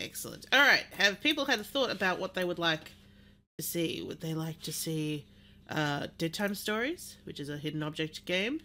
Excellent. All right. Have people had a thought about what they would like to see? Would they like to see uh, Dead Time Stories, which is a hidden object game?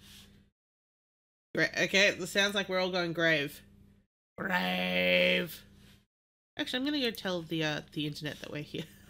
Great. Okay, it sounds like we're all going grave. Grave. Actually, I'm gonna go tell the uh, the internet that we're here.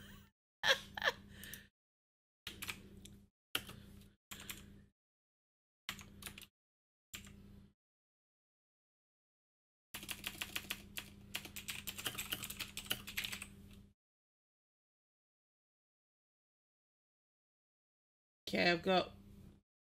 Okay, I've got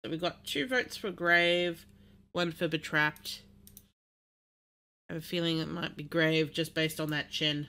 so we've got two votes for Grave, one for Betrapped. I have a feeling it might be Grave just based on that chin.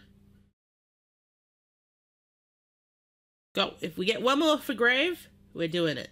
Go. If we get one more for Grave, we're doing it.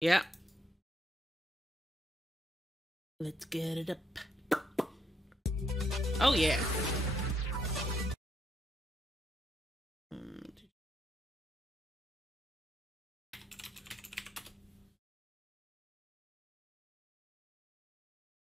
Yeah. Let's get it up. Oh, yeah.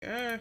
Uh,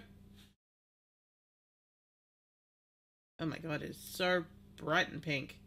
oh my god, it's so bright and pink.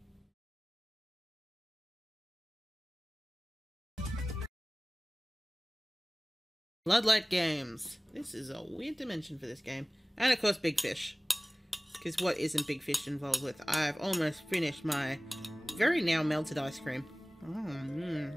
Bloodlight Games. This is a weird dimension for this game. And of course, Big Fish. Because what isn't Big Fish involved with? I've almost finished my very now melted ice cream. Oh, mm.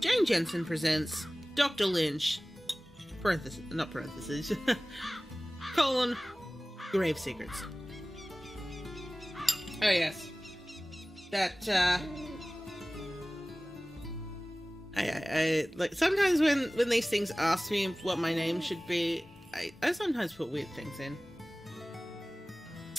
Jane Jensen presents Dr. Lynch, parenthesis, not parentheses, colon, Grave Secrets. Oh yes. That, uh... I, I, I, like, sometimes when, when these things ask me what my name should be, I, I sometimes put weird things in.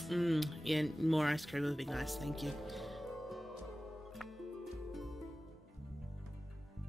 Mmm, yeah, more ice cream would be nice, thank you.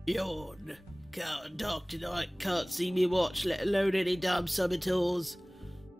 Yawn. Can't talk tonight, can't see me watch, let alone any damn saboteurs.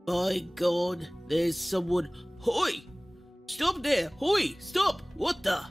By God, there's someone. Hoi! Stop there! Hoi! Stop! What the?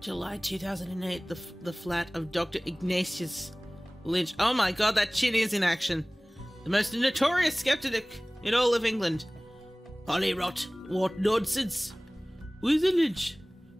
July 2008, the, the flat of Dr. Ignatius Lynch. Oh my god, that chin is in action. The most notorious skeptic in all of England. Hollyrot, what nonsense. Where's the Lynch?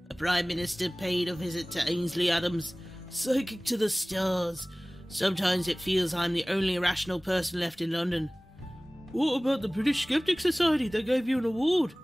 The Prime Minister paid a visit to Ainsley Adams, psychic to the stars. Sometimes it feels I'm the only rational person left in London. What about the British Skeptic Society? They gave you an award.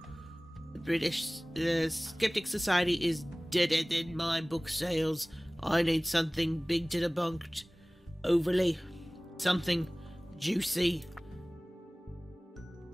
The British uh, Skeptic Society is deader than my book sales. I need something big to debunk. Overly. Something juicy.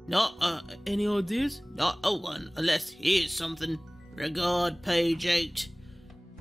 Not uh, any ideas? Not a one, unless here's something. Regard page 8.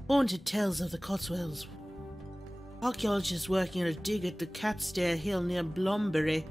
Haunted Tales of the Cotswolds. Archaeologists working on a dig at the Catstair Hill near Blombury,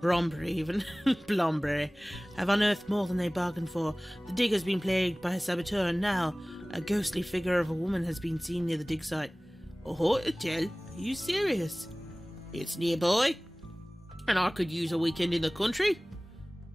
Brombury even, Blombury, have unearthed more than they bargained for. The dig has been plagued by a saboteur and now a ghostly figure of a woman has been seen near the dig site. A haunted tale? Are you serious? It's nearby. And I could use a weekend in the country.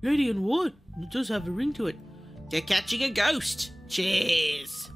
Lady in White. It does have a ring to it. They're catching a ghost. Cheers.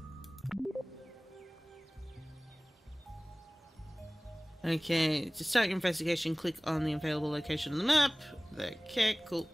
Okay, to start your investigation, click on the available location on the map. Okay, cool.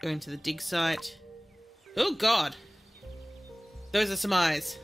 Going to the dig site. Oh god! Those are some eyes.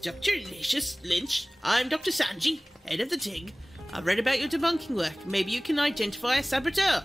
Dr. Ignatius Lynch, I'm Dr. Sanji, head of the dig. I've read about your debunking work. Maybe you can identify a saboteur.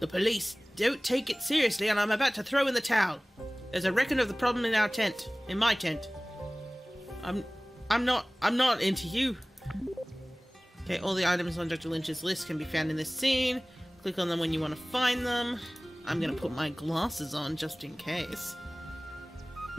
The police don't take it seriously and I'm about to throw in the towel. There's a record of the problem in our tent. In my tent. I'm I'm not I'm not into you. Okay, all the items on Dr. Lynch's list can be found in this scene. Click on them when you want to find them. I'm gonna put my glasses on just in case.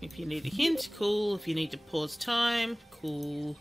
if you need a hint, cool. If you need to pause time, cool.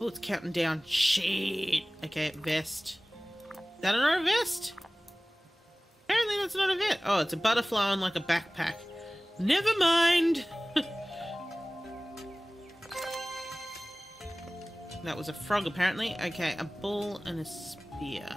Oh, it's counting down. Shit. Okay, vest. Is that another vest? Apparently that's not a vest. Oh, it's a butterfly on like a backpack. Never mind. that was a frog apparently. Okay, a ball and a spear.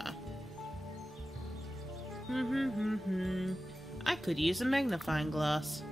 Mm-hmm, mm-hmm. I could use a magnifying glass.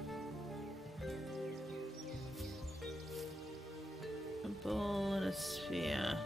Ball and a sphere.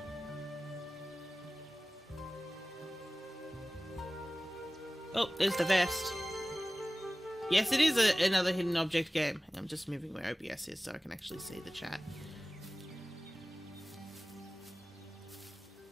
Oh, there's the vest. Yes, it is a, another hidden object game. I'm just moving where OBS is so I can actually see the chat.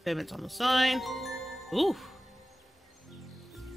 Permits on the sign. Ooh.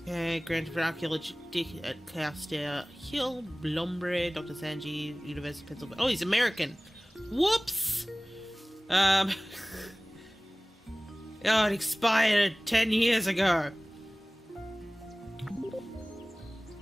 Okay, Grant Archaeology at Castia Hill, Blombre, Dr. Sanji, University of Pennsylvania. Oh, he's American. Whoops! Um. oh, it expired 10 years ago.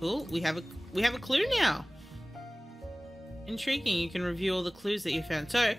Oh, we have a we have a clue now. Intriguing. You can review all the clues that you found. So,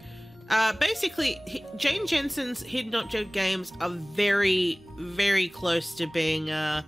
uh, basically, Jane Jensen's hidden object games are very, very close to being, uh,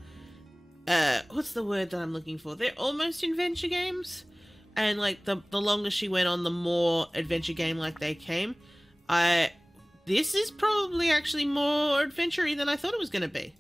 uh, what's the word that I'm looking for? They're almost adventure games. And, like, the, the longer she went on, the more adventure game like they came. I, this is probably actually more adventure than I thought it was going to be.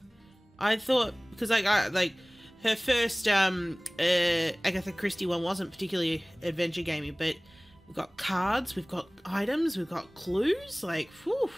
I thought, because, like, I, like, her first um, uh, Agatha Christie one wasn't particularly adventure gamey, but we've got cards, we've got items, we've got clues. Like, whew.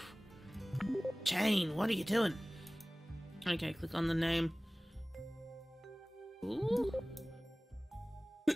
Jane, what are you doing? Okay, click on the name. Ooh.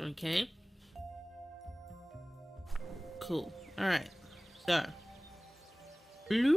okay. Cool. Alright. So. Bloop.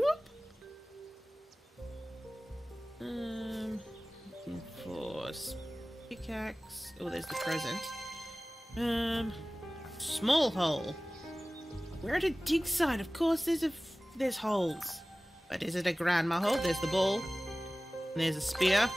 Um, for pickaxe. Oh, there's the present. Um, small hole. Where to dig site? Of course, there's a there's holes. But is it a grandma hole? There's the ball. And there's a spear.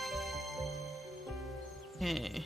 Okay.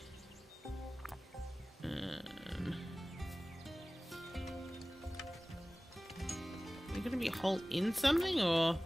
Hole in something or?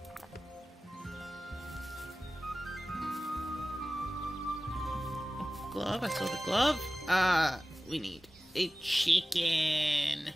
glove. I saw the glove. Ah, uh, we need a chicken.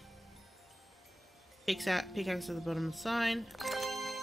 Pickaxe, pickaxe at the bottom of the sign.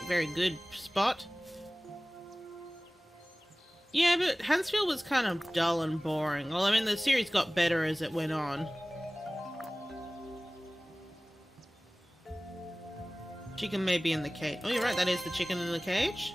Very good spot. Yeah, but Huntsville was kind of dull and boring. Well, I mean, the series got better as it went on. Chicken may be in the cage. Oh, you're right, that is the chicken in the cage.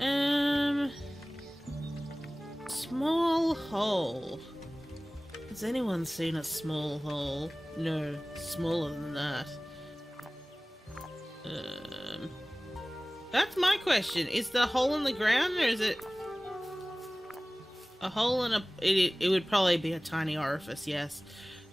Um... Small hole. Has anyone seen a small hole? No, smaller than that. Um, that's my question. Is the hole in the ground or is it a hole in a... It, it would probably be a tiny orifice, yes.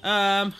Um,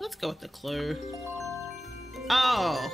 let's go with the clue. Oh.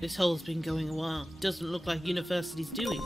This hole's been going a while. Doesn't look like university's doing.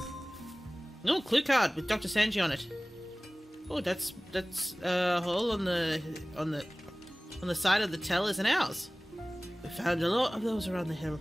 No, clue card with Dr. Sanji on it. Oh, that's that's a hole on the on the on the side of the tell isn't ours. We found a lot of those around the hill.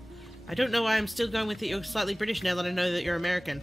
I don't know why I'm still going with it. You're slightly British now that I know that you're American.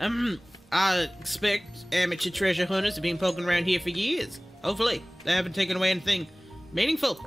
Um, I expect amateur treasure hunters have been poking around here for years. Hopefully, they haven't taken away anything meaningful.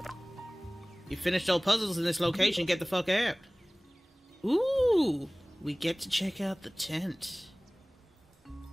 You finished all puzzles in this location. Get the fuck out. Ooh, we get to check out the tent.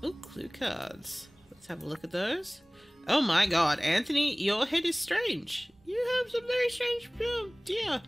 Oh, clue cards. Let's have a look at those. Oh my god, Anthony, your head is strange. You have some very strange... Um, oh dear.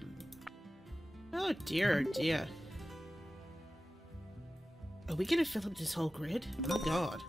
Oh dear, oh dear. Are we gonna fill up this whole grid? Oh my god.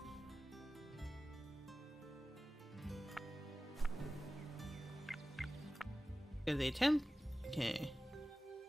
Go to the attempt. Okay.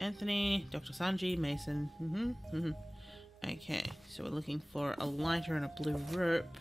Anthony, Dr. Sanji, Mason. Mm-hmm. Mm-hmm. Okay, so we're looking for a lighter and a blue rope.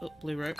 Oh, blue rope.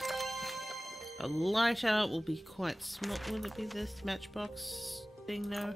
A lighter will be quite small. Will it be this matchbox thing? No.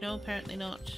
No, apparently not.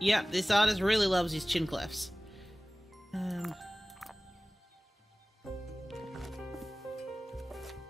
Yep, this artist really loves his chin clefs. Um.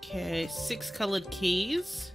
Okay, six colored keys.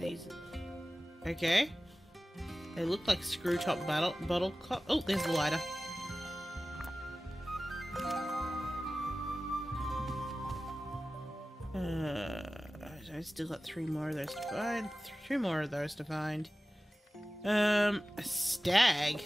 these. Okay. They look like screw top bottle bottle Oh, there's the lighter. Uh, I still got three more of those to find. Three more of those to find. Um, a stag?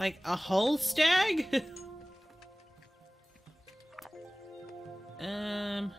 Like a whole stag? um.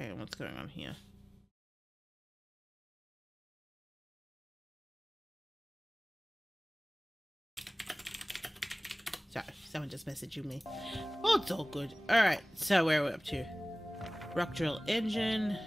Okay, what's going on here? Sorry, someone just messaged me. Oh, it's all good. Alright, so where are we up to? Rock drill engine.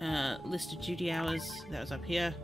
Uh, list of duty hours. That was up here.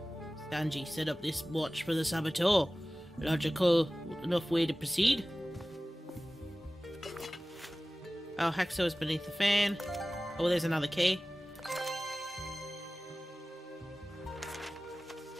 Sanji set up this watch for the saboteur. Logical enough way to proceed. Oh, Haxo is beneath the fan. Oh, there's another key.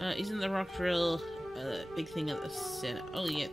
Uh, isn't the rock drill a big thing at the center? Oh, yeah.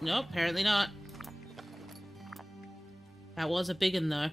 No, apparently not. That was a big one, though.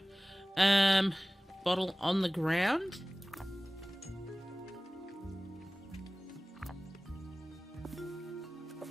Um, bottle on the ground?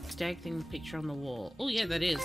Stag thing picture on the wall. Oh, yeah, that is.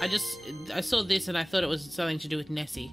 I just, I saw this and I thought it was something to do with Nessie.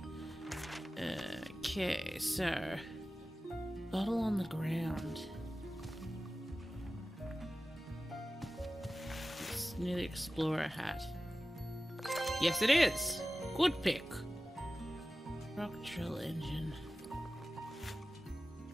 Okay, so... Bottle on the ground. It's near the Explorer hat. Yes, it is! Good pick. Rock drill engine.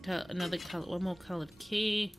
another color, one more colored key.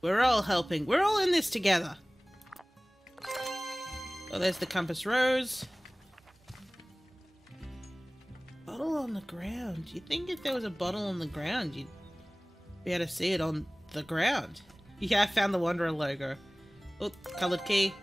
We're all helping. We're all in this together. Oh, there's the compass rose. Bottle on the ground. You think if there was a bottle on the ground, you'd be able to see it on the ground? Yeah, I found the Wanderer logo. Oh, colored key.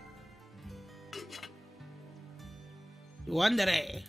Wanderer.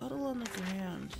Bottle on the ground.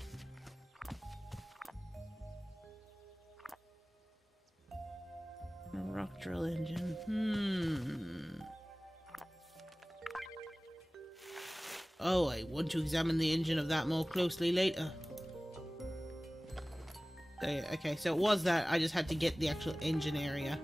Rock drill engine. Hmm. Oh, I want to examine the engine of that more closely later. Okay, so it was that. I just had to get the actual engine area.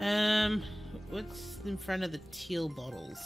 Um, what's in front of the teal bottles?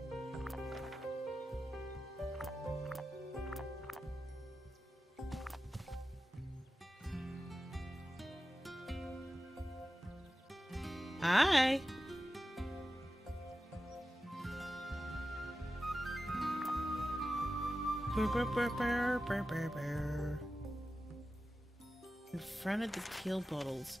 Front of the teal bottles.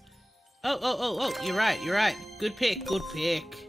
Oh, oh, oh, oh, you're right, you're right. Good pick, good pick.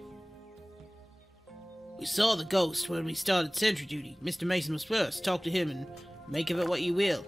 We saw the ghost when we started sentry duty. Mr. Mason was first. Talk to him and make of it what you will.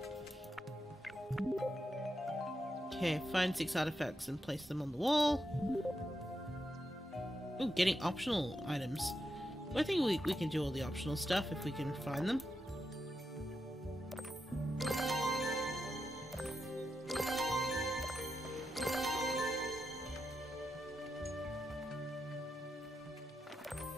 Okay, find six artifacts and place them on the wall. Oh, getting optional items. I think we, we can do all the optional stuff if we can find them.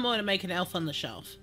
One more to make an elf on the shelf.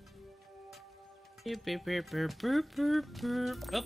Oh,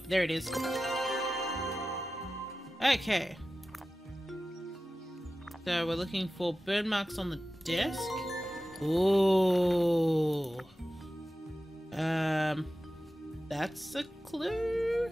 there it is. Okay. So we're looking for burn marks on the desk. Ooh. Um, that's a clue.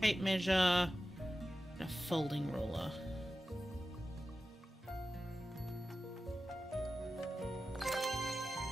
Tape measure. A folding ruler.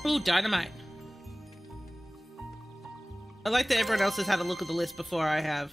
Ooh, dynamite. I like that everyone else has had a look at the list before I have.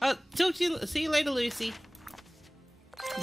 Uh, talk to you, see you later, Lucy.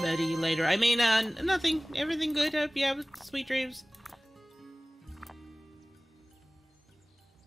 Murder you later. I mean, uh, nothing. Everything good. Hope you have sweet dreams.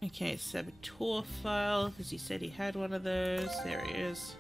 Okay, saboteur file, because he said he had one of those. There he is.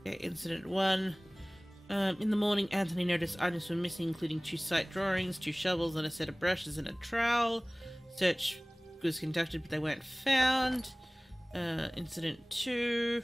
Okay, incident one. Um, in the morning, Anthony noticed items were missing, including two site drawings, two shovels, and a set of brushes and a trowel. Search was conducted, but they weren't found. Uh, incident 2.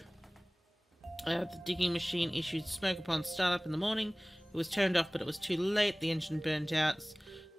Uh, the digging machine issued smoke upon startup in the morning. It was turned off, but it was too late. The engine burned out.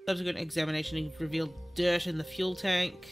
Subsequent examination revealed dirt in the fuel tank.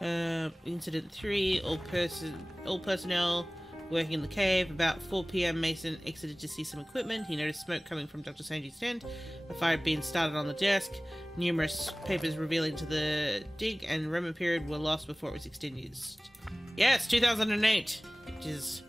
Uh, incident three: All person, all personnel working in the cave. About 4 p.m., Mason exited to see some equipment. He noticed smoke coming from Dr. Sanji's tent. A fire had been started on the desk. Numerous papers revealing to the dig and Roman period were lost before it was extinguished. Yes, 2008, which is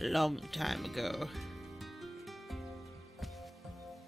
a long time ago.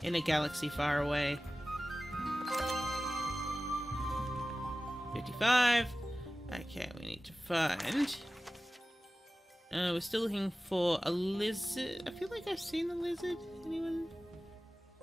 In a galaxy far away. 55. Okay, we need to find... Uh, we're still looking for a lizard. I feel like I've seen a lizard. Anyone?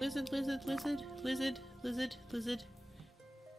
Lizard, lizard, lizard, lizard, lizard, lizard,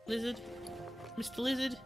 lizard. Mr. Lizard.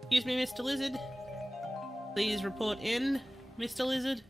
Excuse me, Mr. Lizard. Please report in, Mr. Lizard.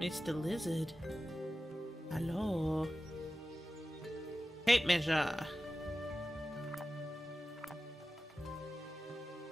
Mr. Lizard. Hello. Tape measure.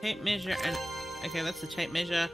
Tape measure and... Okay, that's the tape measure.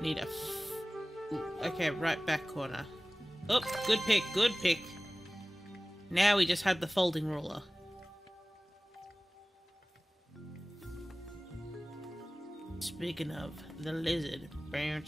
Need a... okay, right back corner. Oh, good pick, good pick. Now we just have the folding ruler. Speaking of the lizard, I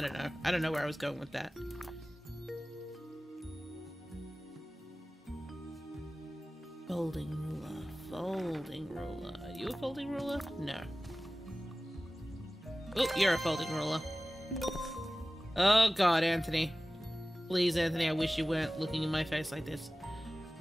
don't know. I don't know where I was going with that. No. Oh, you're a folding ruler. Oh god, Anthony. Please, Anthony, I wish you weren't looking in my face like this.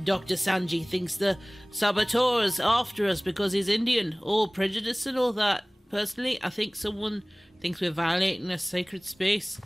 Dr. Sanji thinks the saboteur's after us because he's Indian. All prejudice and all that. Personally, I think someone thinks we're violating a sacred space.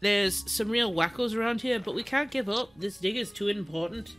There's some real wackos around here, but we can't give up. This dig is too important.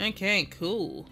Okay, cool.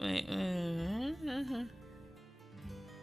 Wait,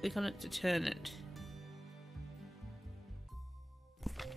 click on it to turn it.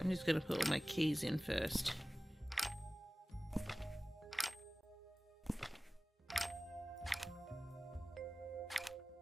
I'm just gonna put all my keys in first.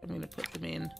I'm gonna put them in.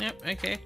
Yep, okay.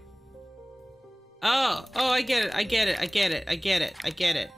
Oh, oh, I get it, I get it, I get it, I get it, I get it.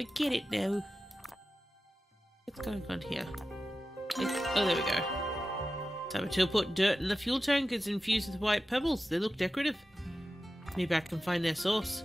I get it now. What's going on here? It's, oh, there we go. Saboteur put dirt in the fuel tank. It's infused with white pebbles. They look decorative. Maybe I can find their source.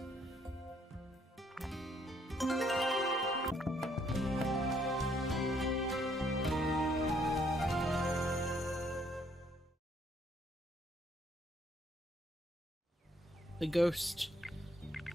the ghost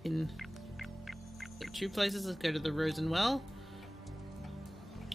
in two places. Let's go to the Rosenwell.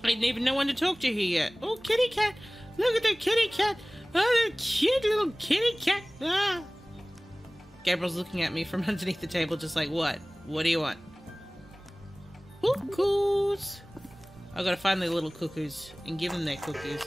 I didn't even know when to talk to here yet. Oh, kitty cat! Look at the kitty cat! Oh, the cute little kitty cat! Ah! Gabriel's looking at me from underneath the table just like, what? What do you want? Cuckoos! I gotta find the little cuckoos and give them their cookies.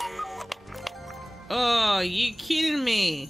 Oh, you kidding me?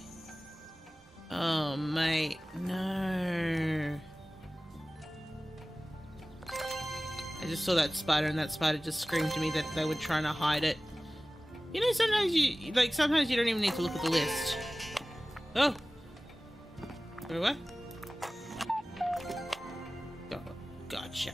Oh, mate. No. Just saw that spider and that spider just screamed to me that they were trying to hide it. You know, sometimes you, like, sometimes you don't even need to look at the list. Oh. Wait, what? Oh, gotcha.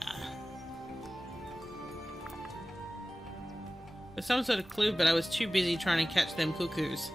There's some sort of clue, but I was too busy trying to catch them cuckoos.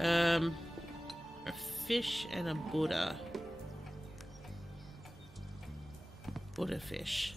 Um a fish and a Buddha. Buddha fish.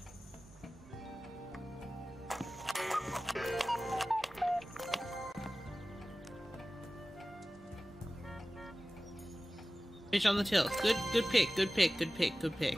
Fish on the tail. Good, good pick, good pick, good pick, good pick.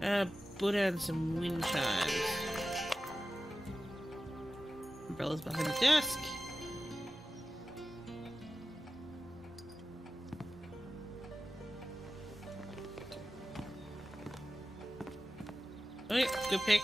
Uh, Buddha and some wind chimes. Umbrellas behind the desk. Okay, good pick.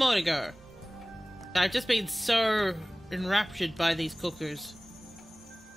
One more to go. I've just been so enraptured by these cookers.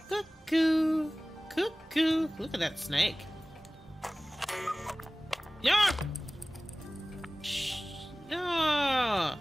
Cuckoo! Cuckoo! Look at that snake. Yeah! Shh! No!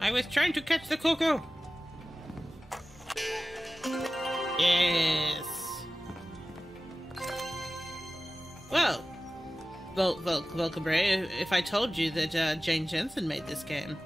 I was trying to catch the cuckoo! Volcabre, if I told you that uh, Jane Jensen made this game.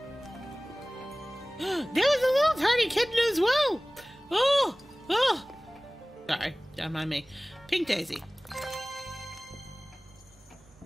there was a little tiny kitten as well! Oh! Oh! Sorry, don't mind me. Pink Daisy.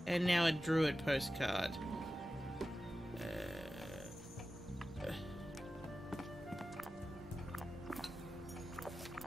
And now a druid postcard. Uh,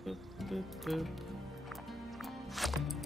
boop, boop.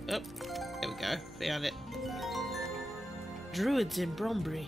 Oh, there we go. Found it. Druids in Brombury.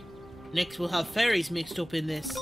Next we'll have fairies mixed up in this.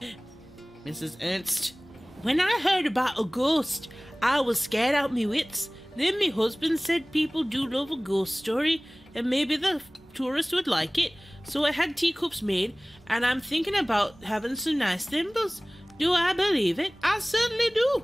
Mrs. Ernst. When I heard about a ghost, I was scared out me wits. Then me husband said people do love a ghost story, and maybe the tourists would like it. So I had teacups made, and I'm thinking about having some nice thimbles. Do I believe it? I certainly do.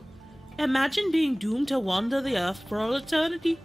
Imagine being doomed to wander the earth for all eternity.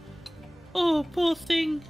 Oh, poor thing.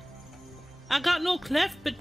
I got no cleft, but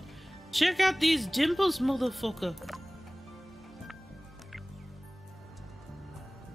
check out these dimples, motherfucker.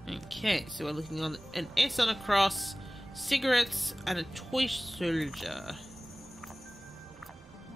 Okay, so we're looking on an S on a cross, cigarettes, and a toy soldier.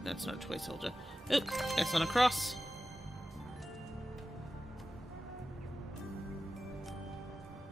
That's not a toy soldier. Oop, S on a cross.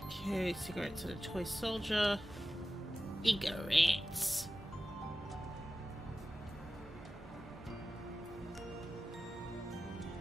Okay, cigarettes and a toy soldier. Cigarettes.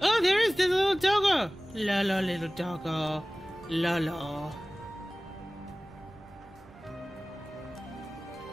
Oh, there is the little doggo. La la, little doggo. La la.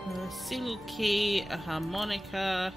A single key, a harmonica.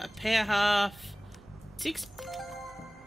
A pear half. Six.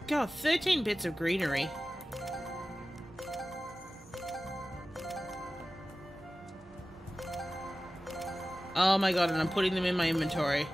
God, 13 bits of greenery. Oh my god, and I'm putting them in my inventory.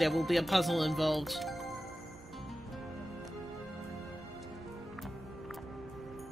There will be a puzzle involved.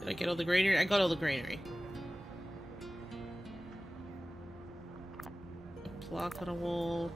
Did I get all the greenery? I got all the greenery. A plaque on a wall.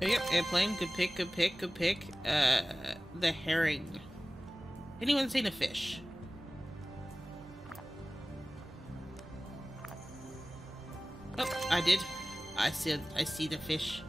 Oh, yep, airplane. Good pick, good pick, good pick. Uh, the herring. Anyone seen a fish? I did. I see. I see the fish.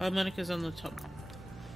Oh, Monica's on the top.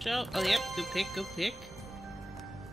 Oh, yep. Good pick. Good pick.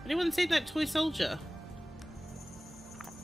Anyone seen that toy soldier?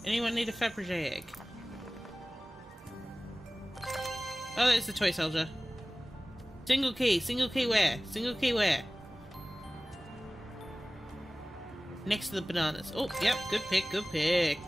Anyone need a Fabergé egg? Oh, there's the toy soldier. Single key. Single key where? Single key where? Next to the bananas. Oh, yep. Good pick. Good pick.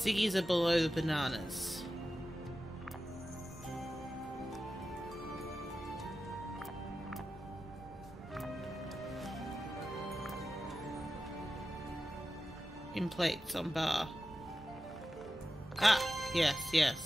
Ziggy's are below the bananas. In plates on bar. Ah, yes, yes.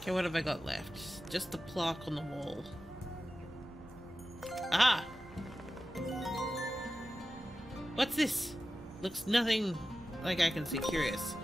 Okay, what have I got left? Just the plaque on the wall. Ah! What's this? Looks nothing like I can see. Curious.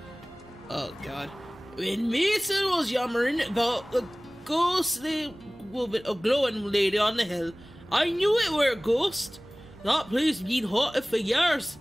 Oh, God. When Mason was yammering about the ghostly woman, a glowing lady on the hill, I knew it were a ghost. That place been haunted for years.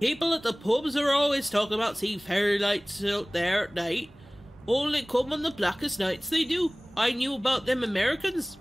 People at the pubs are always talking about seeing fairy lights out there at night. Only come on the blackest nights they do. I knew about them Americans.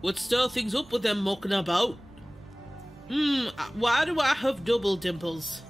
What stir things up with them mucking about? Hmm, why do I have double dimples?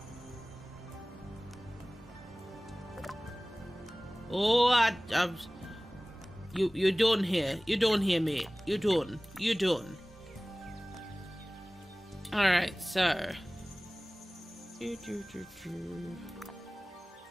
Oh, I, I'm... You, you're done here. You're done here, mate. You're done. You're done. Alright, so...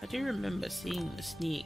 I do remember seeing the sneak.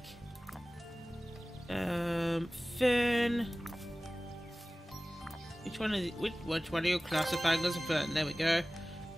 Um, Fern. Which one is which, which one are you classifying as Fern? There we go.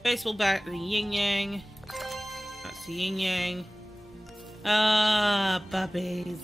Baseball bat, the yin yang. That's the yin yang. Ah, puppies.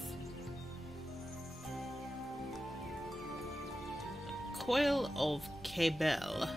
Coil of cable.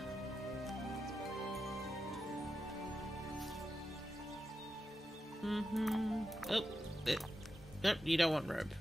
Mm-hmm. Oh, it, nope, you don't want rope.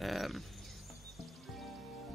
Um.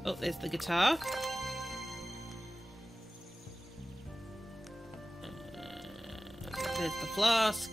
Oh, there's the guitar. Uh, there's the flask.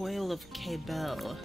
Oil of cable.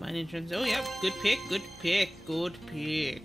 Mine entrance. Oh, yeah, good pick, good pick, good pick.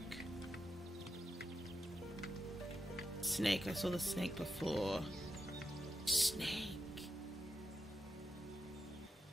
snake. I saw the snake before. Snake.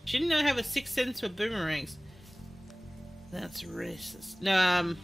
Shouldn't I have a sixth sense for boomerangs? That's racist. No, um...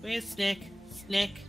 Where's Snake? Snake?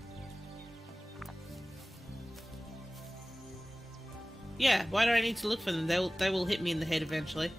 Yeah, why do I need to look for them? They will, they will hit me in the head eventually.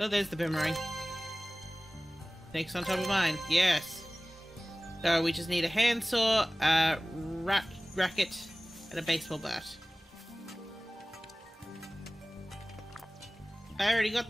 Oh, there's the boomerang. Snake's on top of mine. Yes. So we just need a handsaw, a ra racket, and a baseball bat. I already got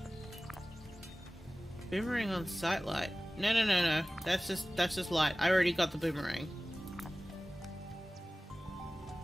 boomerang on sight light. No, no, no, no. That's just that's just light. I already got the boomerang.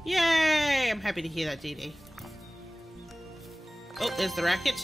Yay! I'm happy to hear that, DD. Oh, there's the racket.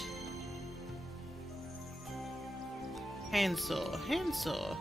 Handsaw, handsaw.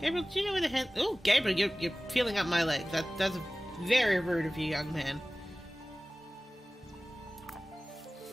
Gabriel, do you know where the hand? Oh, Gabriel, you're you're feeling up my leg. That that's very rude of you, young man.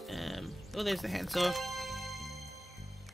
Um. Oh, there's the handsaw.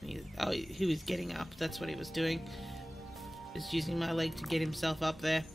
He, oh, he was getting up. That's what he was doing. Just using my leg to get himself up there.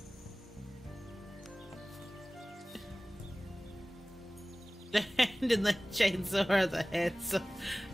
The hand and the chainsaw are the handsaw.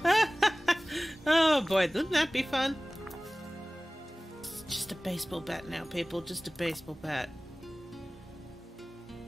oh boy, wouldn't that be fun? Just a baseball bat now, people. Just a baseball bat.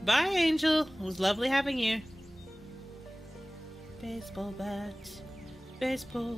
Bye, Angel. It was lovely having you. Baseball bat. Baseball.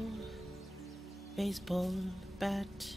Baseball bat.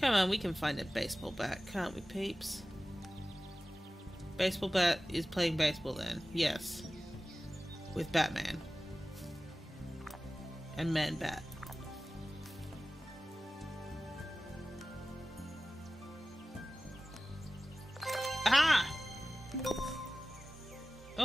Come on, we can find a baseball bat, can't we, peeps? Baseball bat is playing baseball then. Yes. With Batman. And Man Bat.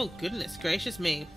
Oh, goodness gracious me.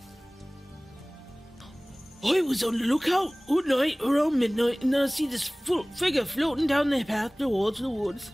I was on the lookout all night around midnight and I see this figure floating down the path towards the woods.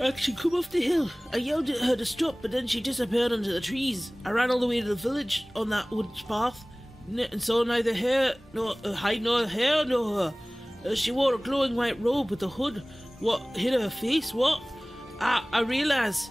Actually, come off the hill. I yelled at her to stop, but then she disappeared under the trees. I ran all the way to the village on that woods path and saw neither hair, nor uh, hide, nor hair, nor her. Uh, she wore a glowing white robe with a hood. What hid her face? What? I I realize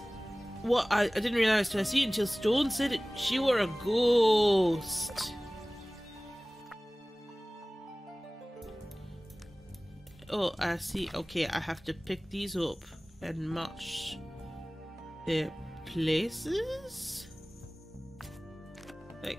what I, I didn't realize till I see it until Stone said it. She were a ghost. Oh, I see. Okay, I have to pick these up and match their places. Like,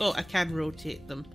oh, I can rotate them.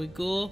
We go.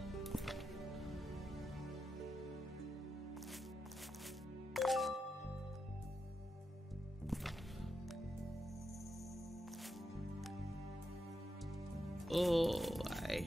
Oh, I.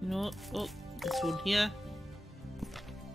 You know, oh, this one here.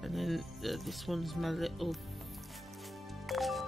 And then uh, this one's my little.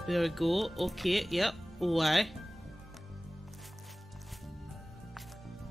There we go. Okay, yep. Oh, I.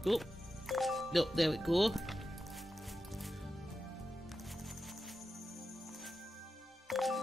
Go. No, there we go.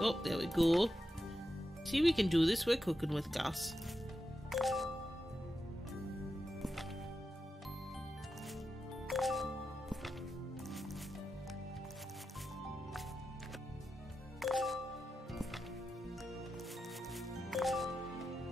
Oh, there we go. See, we can do this. We're cooking with gas.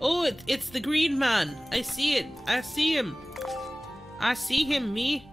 Oh, it, it's the green man. I see it. I see him. I see him, me.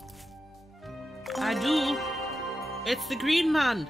I do. It's the green man.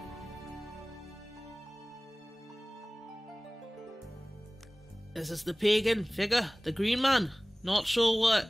This is the pagan figure, the green man. Not sure what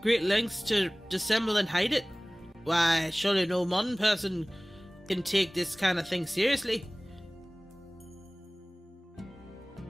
great lengths to dissemble and hide it. Why, surely no modern person can take this kind of thing seriously.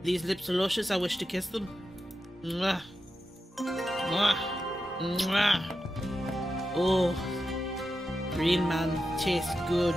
These lips are luscious, I wish to kiss them. Mwah. Mwah. Mwah. Oh, green man tastes good.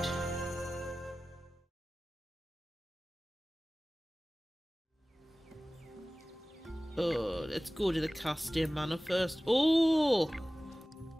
Oh, let's go to the Castor Manor first. Oh!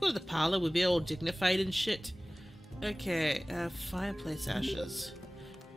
Go to the parlor, we'll be all dignified and shit. Okay, uh, fireplace ashes.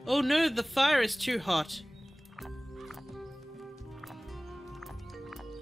Oh no, the fire is too hot.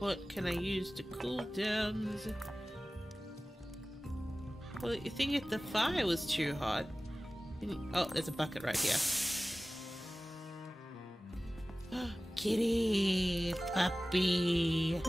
What can I use to cool down? Well, you think if the fire was too hot? Oh, there's a bucket right here. Kitty, puppy,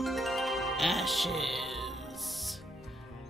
ashes.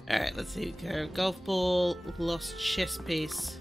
Alright, let's see. Go. Golf ball, lost chess piece.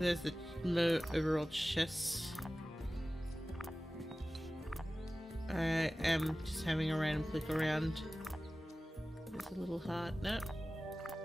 There's the overall chess. I am just having a random click around. There's a little heart. No.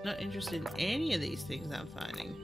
Not interested in any of these things I'm finding.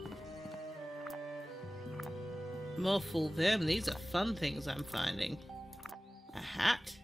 More fool them. These are fun things I'm finding. A hat?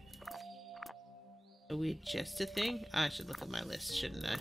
A weird jester thing? I should look at my list, shouldn't I?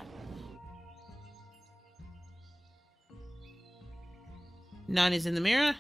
Nine is in the mirror.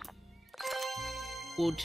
Wood.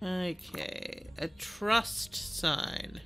Okay, a trust sign.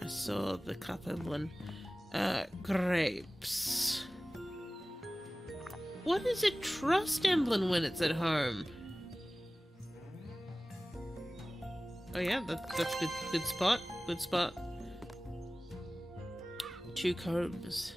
I saw the cup emblem. Uh, grapes. What is a trust emblem when it's at home? Oh yeah, that, that's good. Good spot. Good spot. Two combs.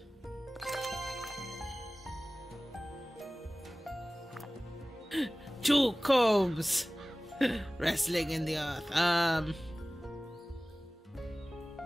Two combs. Wrestling in the earth. Um.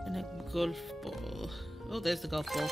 And a golf ball. Oh, there's the golf ball.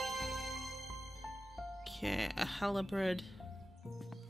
Okay, a halibut.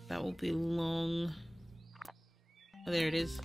That will be long. Oh, there it is.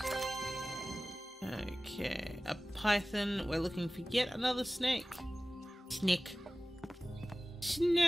Okay, a python. We're looking for yet another snake. Snake. Snake!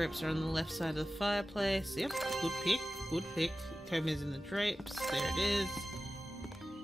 Grapes are on the left side of the fireplace. Yep, good pick, good pick. Comb is in the drapes. There it is.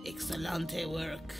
Excellente work.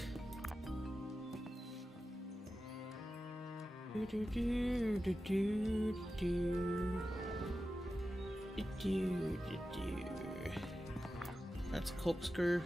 Do, do, do, do, do. Do, do, do, do. That's a corkscrew.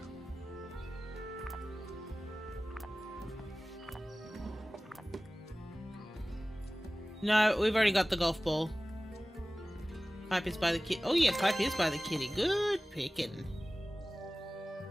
No, we've already got the golf ball. Pipe is by the kid. Oh yeah, pipe is by the kitty. Good picking.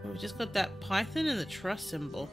We've just got that python and the trust symbol.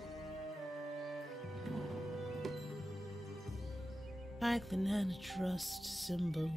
Python and a trust symbol.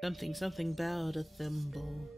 Something, something about a thimble.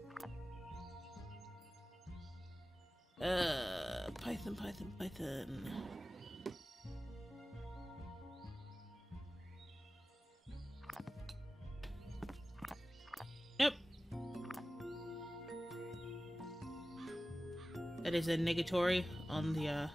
Uh, python, python, python. That is a negatory on the, uh,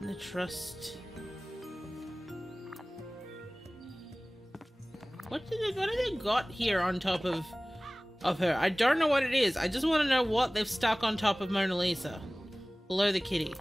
the trust. What did they, what have they got here on top of, of her? I don't know what it is. I just want to know what they've stuck on top of Mona Lisa. Below the kitty.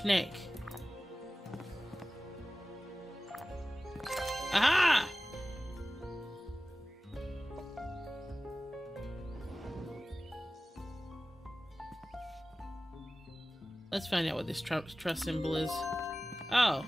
Snake. Find out what this tr trust symbol is. Oh.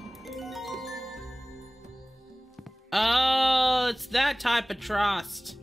Oh, it's that type of trust.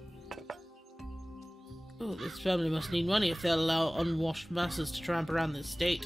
Oh, this family must need money if they'll allow unwashed masses to tramp around the estate.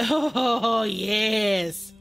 Oh, yes!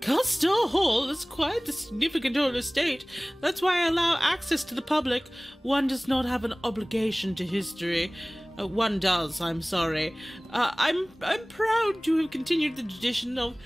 Castor Hall is quite a significant old estate. That's why I allow access to the public. One does not have an obligation to history. Uh, one does, I'm sorry. Uh, I'm I'm proud to have continued the tradition of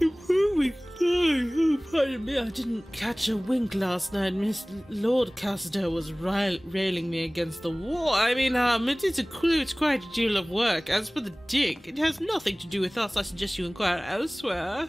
improving Oh, pardon me, I didn't catch a wink last night. Miss Lord Castor was railing me against the wall. I mean, um, it is a clue. It's quite a deal of work. As for the dig, it has nothing to do with us. I suggest you inquire elsewhere.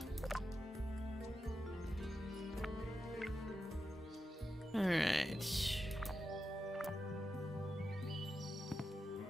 Alright.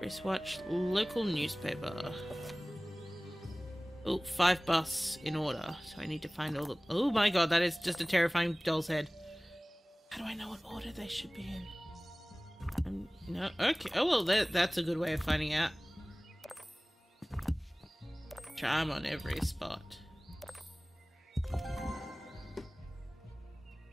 Wristwatch local newspaper. Oh, five busts in order. So I need to find all the... Oh my god, that is just a terrifying doll's head. How do I know what order they should be in? Um, no, okay. Oh, well, that, that's a good way of finding out. Charm on every spot.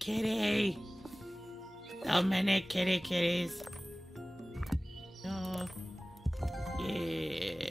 Kitty! So many kitty kitties. Yeah.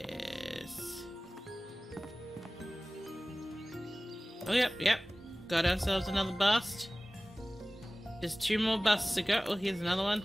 Oh, yep, yep. Got ourselves another bust. There's two more busts to go. Oh, here's another one.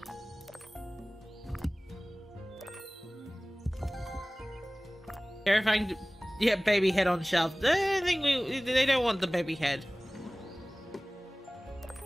Terrifying. Yeah, baby head on shelf. I think we. They don't want the baby head.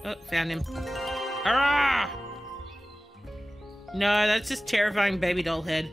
Oh, found him. Hurrah! No, that's just terrifying baby doll head.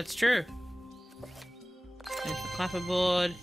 That's true. There's the clapperboard.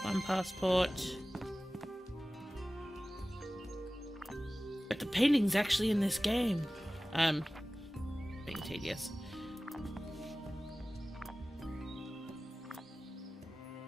One passport. But the painting's actually in this game. Um, being tedious.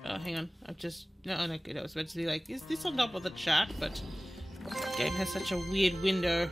Oh, hang on. I've just... No, no, good. I was meant to be like, is this on top of the chat? But the game has such a weird window.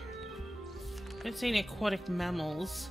I don't see any aquatic mammals.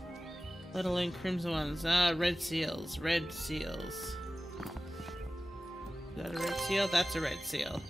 Let alone crimson ones. Ah, red seals. Red seals. Is that a red seal? That's a red seal.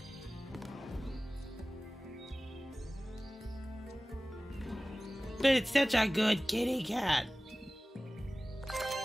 But it's such a good kitty cat.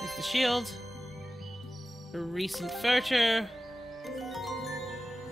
There's the shield. A recent photo.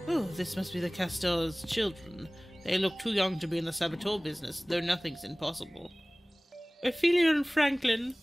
Oh, this must be the Castor's children. They look too young to be in the saboteur business, though nothing's impossible. Ophelia and Franklin.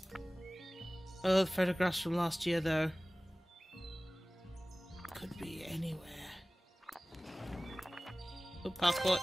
Oh, the photographs from last year, though. Could be anywhere. Oh, passport.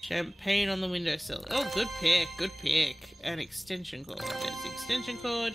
Champagne on the windowsill. Oh, good pick, good pick. An extension cord. There's the extension cord.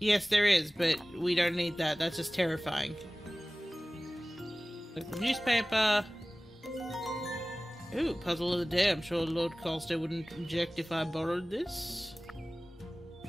Yes, there is, but we don't need that. That's just terrifying. Newspaper. Ooh, puzzle of the day. I'm sure Lord Castor wouldn't object if I borrowed this.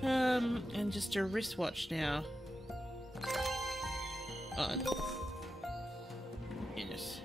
Um, and just a wristwatch now. On. Yes.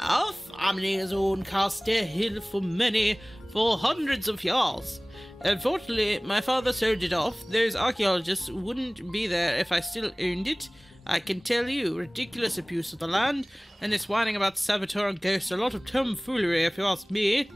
Our family has owned Castor Hill for many, for hundreds of years. Unfortunately, my father sold it off. Those archaeologists wouldn't be there if I still owned it. I can tell you, ridiculous abuse of the land, and this whining about saboteur and ghosts, a lot of tomfoolery if you ask me.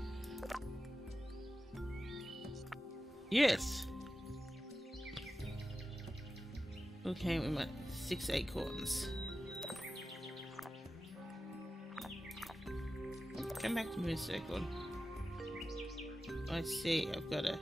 Yes. Okay, we want six acorns. Come back to me a second. I see, I've got to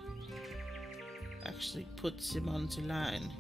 actually puts him onto line.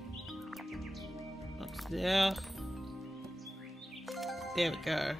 There? There we go.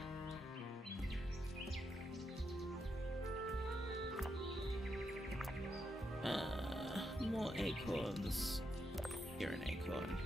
Uh, more acorns. You're an acorn.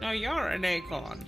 No, you're an acorn.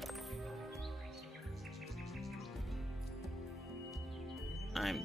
I'm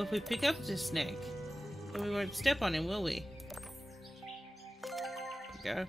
Well, if we pick up the snake, then we won't step on him, will we? There we go.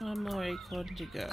One more acorn to go.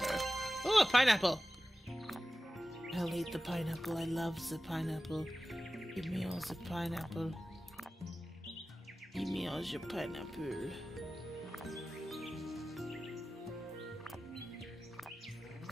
Oh, a pineapple! I'll eat the pineapple. I love the pineapple. Give me all the pineapple. All your pineapple.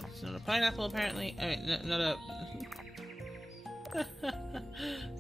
It's not a pineapple, apparently. Mean, not a...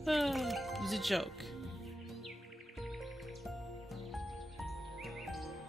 it's a joke.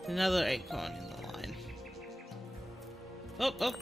Another acorn in the line. Oh, oh.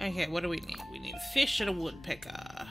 Okay, what do we need? Fish and a woodpecker.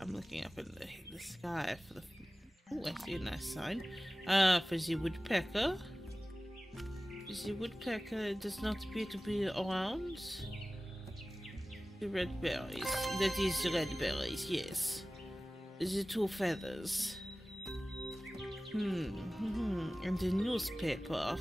I'm looking up in the, the sky for the... Oh, I see a nice sign. Uh, for the woodpecker. The woodpecker does not appear to be around. The red berries. That is the red berries, yes. The two feathers. Hmm, hmm, and the newspaper.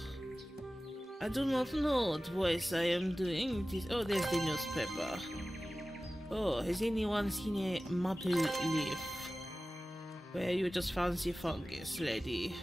I do not know what voice I am doing. This oh, there's the newspaper. Oh, has anyone seen a maple leaf? Where you just found the fungus, lady.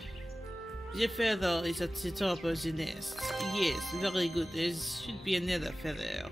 The feather is at the top of the nest. Yes, very good. There should be another feather.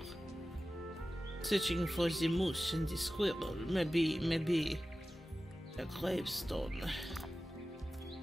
Searching for the moose and the squirrel. Maybe, maybe a gravestone.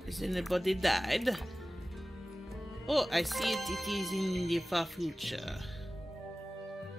Has anybody died? Oh, I see it. It is in the far future.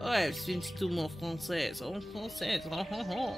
Oh, I've seen two more français. Oh, français. Oh, oh, oh.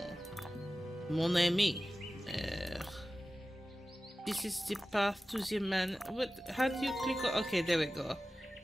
Mon ami. Uh, this is the path to the man. What? How do you click on? Okay, there we go.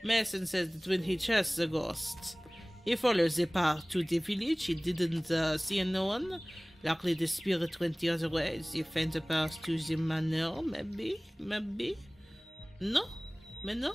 Mason says that when he trusts the ghosts, he follows the path to the village. He didn't uh, see no one. Luckily, the spirit went the other way. He found the path to the manor. Maybe, maybe. No, but no.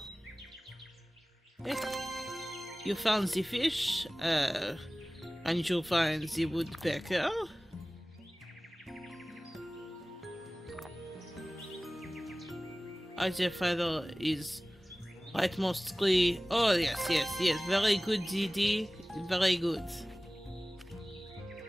Eh. You found the fish, uh, and you find the woodpecker. As your father is right mostly. Oh yes, yes, yes. Very good, DD. Very good.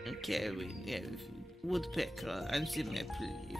Okay, we have woodpecker and the maple leaf.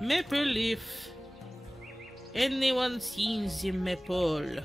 Maple leaf. Anyone seen the maple?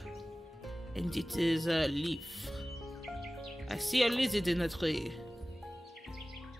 And it is a leaf. I see a lizard in a tree.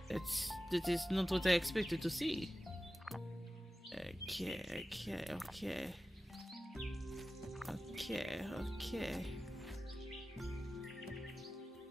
That's that is not what I expected to see. Okay, okay, okay. Okay, okay.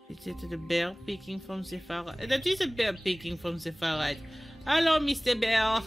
Is it the bear peeking from the far right? That is a bear peeking from the far right. Hello, Mr. Bear.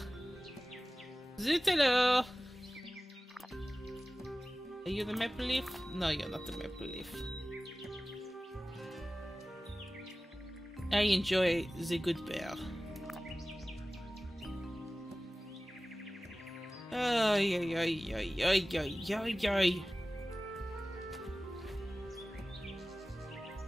Zut hello. Are you the maple leaf? No, you're not the maple leaf. I enjoy the good bear. Ay.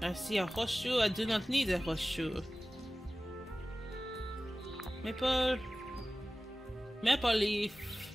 I see a horseshoe. I do not need a horseshoe. Maple. Maple leaf.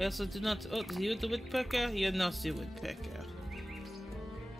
Also do not. Oh, you the woodpecker? You're not the woodpecker.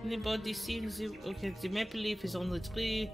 Anybody seen the. Okay, the maple leaf is on the tree.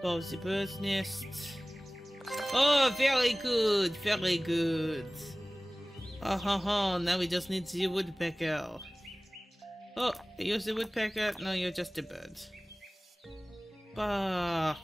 Above the bird's nest. Oh, very good, very good. Oh, ho, ho, now we just need the woodpecker. Oh, you're the woodpecker? No, you're just a bird. Bark.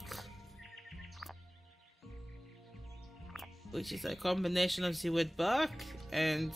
Which is a combination of the word bark and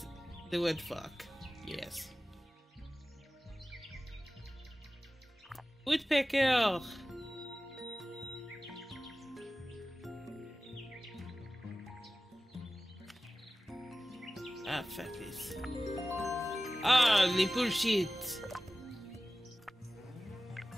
the word fuck. Yes. Woodpecker! Ah, fuck this. Ah, the bullshit!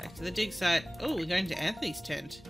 Back to the dig site. Oh, we're going to Anthony's tent.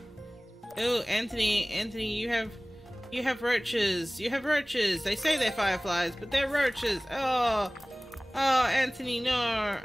Oh, Anthony, Anthony, you have, you have roaches. You have roaches. They say they're fireflies, but they're roaches. Oh, Oh, Anthony, no.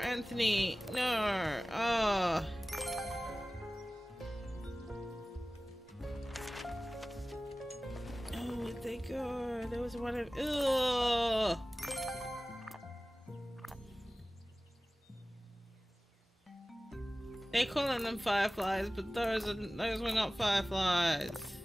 Anthony, no. Oh. Oh, where'd they go? There was one of. Ugh. They're calling them fireflies, but those are those were not fireflies.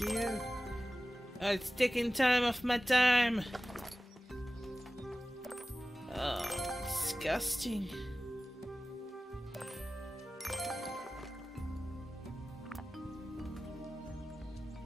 You. Oh, it's taking time off my time. Oh, disgusting.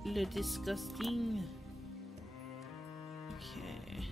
Le disgusting. Okay.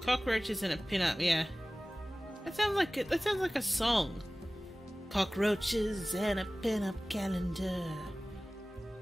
Cockroaches in a pinup, yeah. That sounds like a, that sounds like a song. Cockroaches and a pin-up calendar.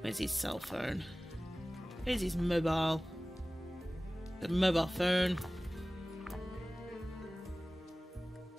Where's his cell phone? Where's his mobile? The mobile phone.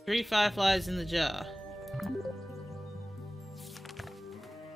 Three fireflies in the jar.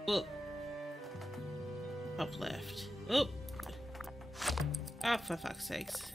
Whoop. Up left. Oop. Ah, for fuck's sakes.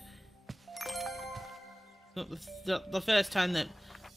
Not the, the, the first time that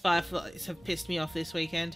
fireflies have pissed me off this weekend.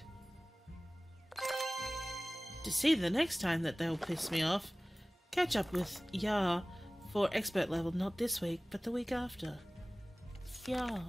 To see the next time that they'll piss me off, catch up with Ya for expert level not this week, but the week after. Ya.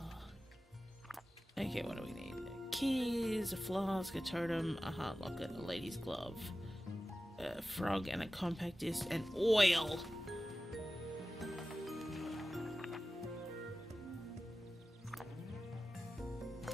Okay, what do we need? Keys, a flask, a totem, a heart locket, a lady's glove, a frog and a compact disc, and oil!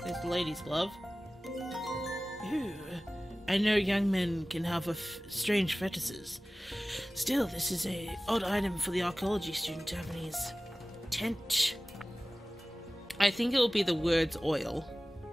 There's the lady's glove. Ooh. I know young men can have a strange fetishes. Still, this is a odd item for the archaeology student to have in his tent. I think it'll be the words oil,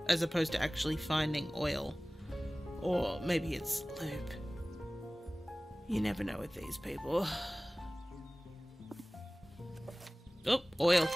as opposed to actually finding oil. Or maybe it's lube. You never know with these people. Oh, oil.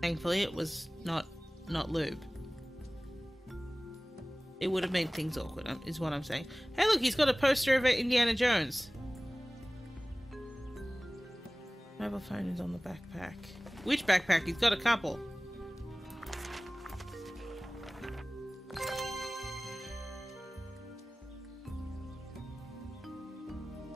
Thankfully, it was not not lube. It would have made things awkward, um, is what I'm saying. Hey, look, he's got a poster of Indiana Jones. Mobile phone is on the backpack. Which backpack? He's got a couple.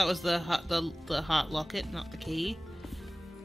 That was the heart, the the heart locket, not the key.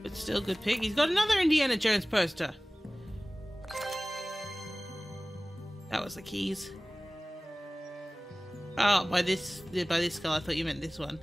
But still, good pick. He's got another Indiana Jones poster. That was the keys. Oh, by this by this skull, I thought you meant this one.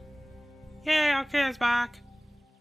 Yeah, okay, it's back.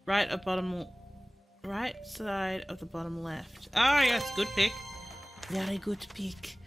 Right at bottom, right side of the bottom left. Oh yes, good pick. Very good pick.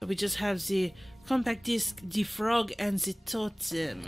So we just have the compact disc, the frog, and the totem.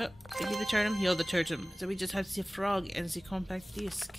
Oh, are you the totem? You're the totem. So we just have the frog and the compact disc.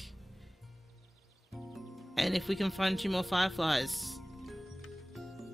And if we can find two more fireflies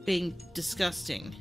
being disgusting.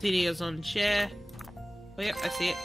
Videos on chair. Oh yep, I see it.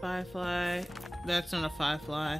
Firefly. That's not a firefly.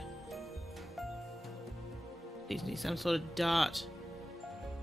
To be some sort of dart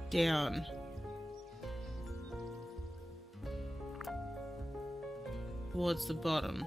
down. Towards the bottom.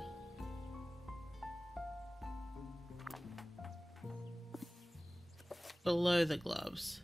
Below the gloves.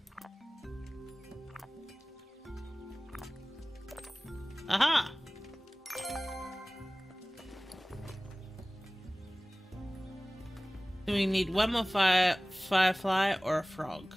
We need one more fire, firefly or a frog.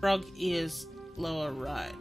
Frog is lower right.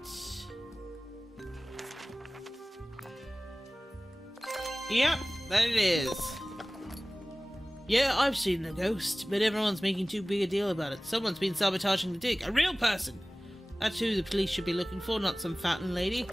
Yep, that it is. Yeah, I've seen the ghost, but everyone's making too big a deal about it. Someone's been sabotaging the dig. A real person! That's who the police should be looking for, not some fountain lady.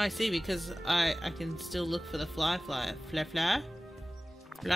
I see, because I, I can still look for the fly fly. Fly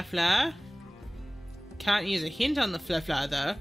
fly? Can't use a hint on the fly fly, though.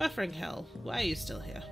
Buffering hell, why are you still here?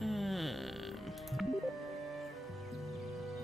Um,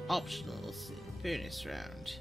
optionals, bonus round.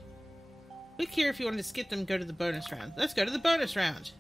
Click here if you want to skip them, go to the bonus round. Let's go to the bonus round.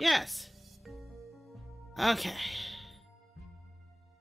Yes. Okay.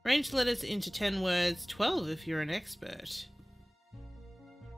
Range letters into 10 words, 12 if you're an expert.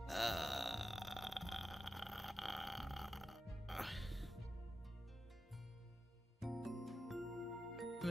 Uh...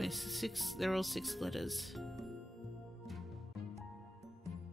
Six, they're all six letters.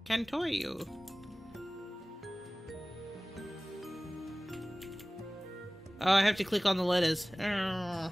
Cantoyu. Oh, I have to click on the letters. Uh.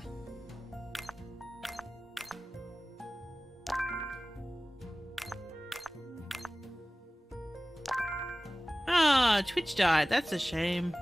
Twitch died. That's a shame.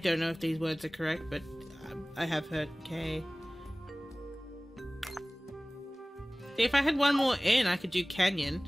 Don't know if these words are correct, but I have heard K. If I had one more in, I could do Canyon.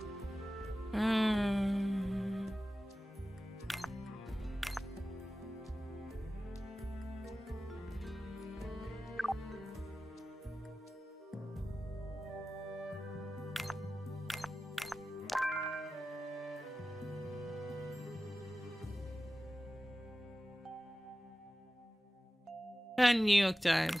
New York Times.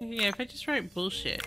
Yeah, if I just write bullshit.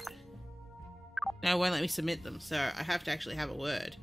No, it won't let me submit them, so I have to actually have a word.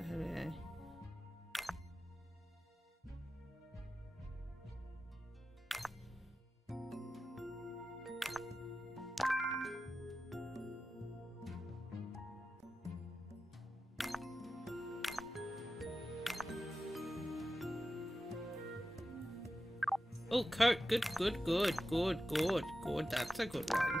Coat. Good, good, good, good, good, good. That's a good one.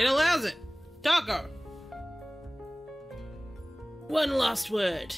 It allows it. Taco. One last word.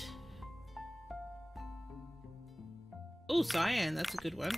Oh, cyan. That's a good one.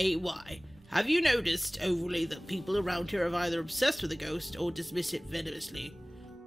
D-A-Y. Have you noticed, overly, that people around here are either obsessed with a ghost or dismiss it venomously?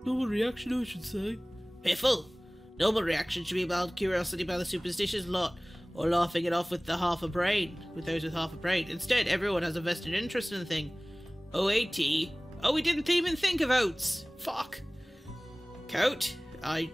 Normal reaction, I should say. Piffle! Normal reaction should be mild curiosity by the superstitious lot, or laughing it off with the half a brain, with those with half a brain. Instead, everyone has a vested interest in the thing. OAT. Oh, we didn't even think of oats! Fuck! Coat? I...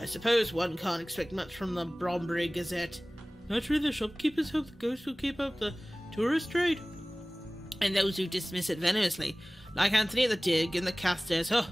I suppose one can't expect much from the Brombury Gazette. Naturally, the shopkeepers hope the ghost will keep up the tourist trade. And those who dismiss it venomously, like Anthony at the Dig and the Castors, huh?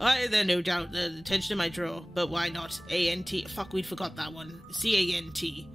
I, there no doubt the attention to my drawer, but why not? A-N-T, fuck, we forgot that one. C-A-N-T.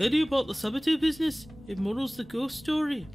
Any about the saboteur business? It models the ghost story.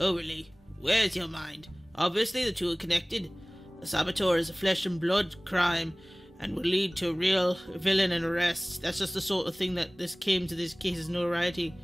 Oh, really? Where's your mind? Obviously, the two are connected. The saboteur is a flesh and blood crime and would lead to a real villain and arrest. That's just the sort of thing that this came to this case's notoriety.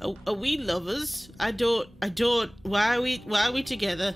Are, are we lovers? I don't, I don't. Why are we, why are we together?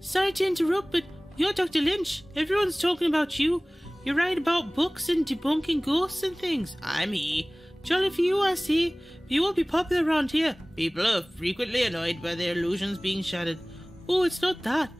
Sorry to interrupt, but you're Dr. Lynch. Everyone's talking about you. You write about books and debunking ghosts and things. I'm he. Jolly for you, I see. You won't be popular around here. People are frequently annoyed by their illusions being shattered. Oh, it's not that.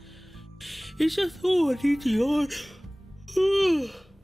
It's just, oh, to yawn.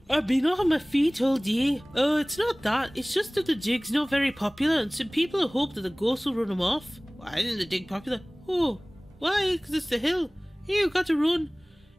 I've been on my feet all day. Oh, it's not that. It's just that the dig's not very popular, and some people hope that the ghost will run them off. Why isn't the dig popular? Oh, why? Because it's the hill. You got to run.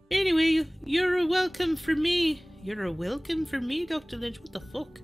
Anyway, you're a welcome for me. You're a welcome for me, Dr. Lynch. What the fuck?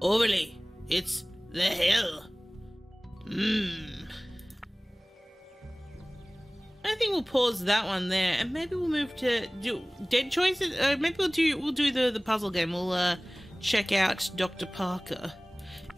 Overly. It's the hill. Mmm. I think we'll pause that one there, and maybe we'll move to do dead choices. Uh, maybe we'll do we'll do the the puzzle game. We'll uh, check out Dr. Parker.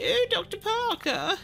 Oh, Dr. Parker.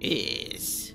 Yes.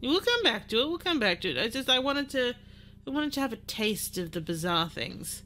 We'll come back to it. We'll come back to it. I just I wanted to I wanted to have a taste of the bizarre things.